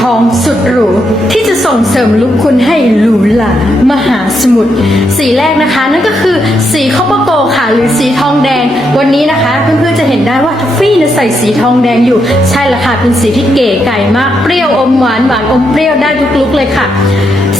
ทองสุดหรูที่จะส่งเสริมลุคคุณให้หรูหรามหาสมุทรสีแรกนะคะ นั่นก็คือสีคอปเปอร์โกร์ค่ะหรือสีทองแดง วันนี้นะคะเพื่อนๆจะเห็นได้ว่าทัฟฟี่เนี่ยใส่สีทองแดงอยู่ ใช่ละค่ะเป็นสีที่เก๋ไก่มากเปรี้ยวอมหวานหวานอมเปรี้ยวได้ทุกลุคเลยค่ะ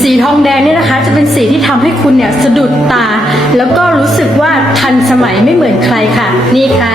สีทองแดงเนี่ยนะคะจะเป็นสีที่ทำให้คุณเนี่ยสะดุดตา แล้วก็รู้สึกว่าทันสมัยไม่เหมือนใครค่ะ นี่ค่ะ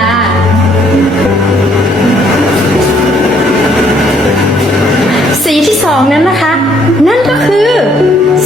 องนั้นนะคะ นั่นก็คือ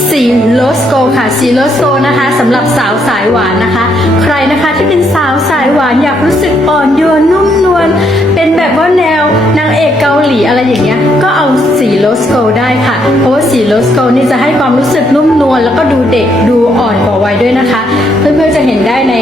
สีโลสโกค่ะสีโลสโกนะคะสำหรับสาวสายหวานนะคะ ใครนะคะที่เป็นสาวสายหวานอยากรู้สึกอ่อนโยนนุ่มนวลเป็นแบบว่าแนวนางเอกเกาหลีอะไรอย่างเงี้ยก็เอาสีโลสโกได้ค่ะเพราะว่าสีโลสโกนี่จะให้ความรู้สึกนุ่มนวลแล้วก็ดูเด็กดูอ่อนกว่าวัยด้วยนะคะ เพื่อนๆจะเห็นได้ใน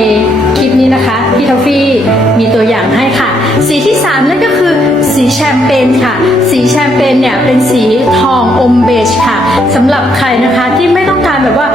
คลิปนี้นะคะพี่ทอฟฟี่มีตัวอย่างให้ค่ะ สีที่ แชมเปญค่ะ สีแชมเปญเนี่ยเป็นสีทองอมเบจค่ะสำหรับใครนะคะที่ไม่ต้องการแบบว่า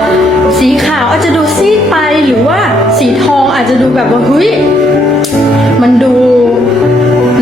สีขาวอาจจะดูซีดไปหรือว่าสีทองอาจจะดูแบบว่าเฮ้ยมันดู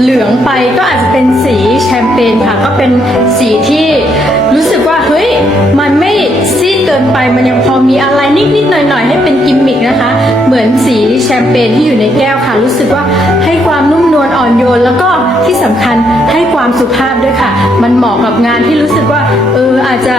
เหลืองไปก็อาจจะเป็นสีแชมเปญค่ะ ก็เป็นสีที่รู้สึกว่าเฮ้ยมันไม่ซีดเกินไปมันยังพอ อะไรนิดๆหน่อยๆ ให้เป็นกิมมิกนะคะ เหมือนสีแชมเปญที่อยู่ในแก้วค่ะ รู้สึกว่าให้ความนุ่มนวลอ่อนโยน แล้วก็ที่สำคัญให้ความสุภาพด้วยค่ะ มันเหมาะกับงานที่รู้สึกว่าเอออาจจะ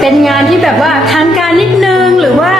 เป็นงานที่แบบว่าทางการนิดนึงหรือว่า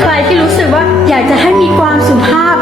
ใครที่รู้สึกว่าอยากจะให้มีความสุภาพ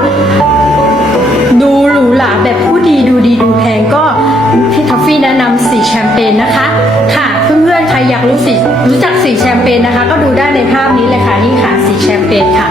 ดูหรูหราแบบผู้ดีดูดีดูแพงก็พี่ทัฟฟี่แนะนำสีแชมเปญนะคะ ค่ะเพื่อนๆใครอยากรู้สีรู้จักสีแชมเปญนะคะ ก็ดูได้ในภาพนี้เลยค่ะนี่ค่ะสีแชมเปญค่ะ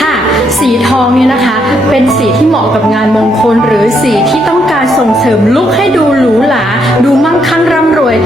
ค่ะ สีทองเนี่ยนะคะ เป็นสีที่เหมาะกับงานมงคล หรือสีที่ต้องการส่งเสริมลุคให้ดูหรูหราดูมั่งคั่งร่ำรวย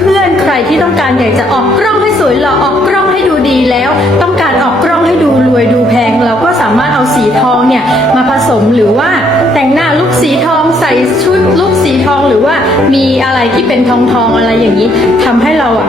เพื่อนๆใครที่ต้องการอยากจะออกกล้องให้สวยหล่อออกกล้องให้ดูดีแล้ว ต้องการออกกล้องให้ดูรวยดูแพงเราก็สามารถเอาสีทองเนี่ยมาผสมหรือว่าแต่งหน้าลุคสีทองใส่ชุดลุคสี ทองหรือว่ามีอะไรที่เป็นทองทองอะไรอย่างนี้ทำให้เราอะ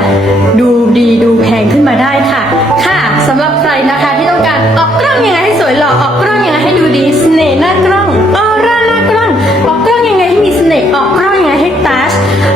ดูดีดูแพงขึ้นมาได้ค่ะ ค่ะสำหรับใครนะคะที่ต้องการออกกล้องยังไงให้สวยหล่อออกกล้องยังไงให้ดูดีเสน่ห์หน้ากล้องออร่าหน้ากล้องออกกล้องยังไงให้มีเสน่ห์ออกกล้องยังไงให้ตัช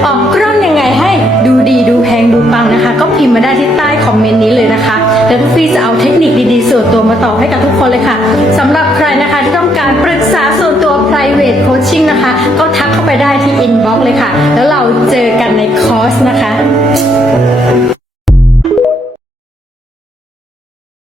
ออกกล้องยังไงให้ดูดีดูแพงดูปังนะคะ ก็พิมพ์มาได้ที่ใต้คอมเมนต์นี้เลยนะคะแล้วทุกฟีจะเอาเทคนิคดีๆส่วนตัวมาตอบให้กับทุกคนเลยค่ะสำหรับใครนะคะที่ต้องการปรึกษาส่วนตัว private coaching นะคะก็ ไปได้ที่ inbox เลยค่ะ แล้วเราเจอกันในคอร์ส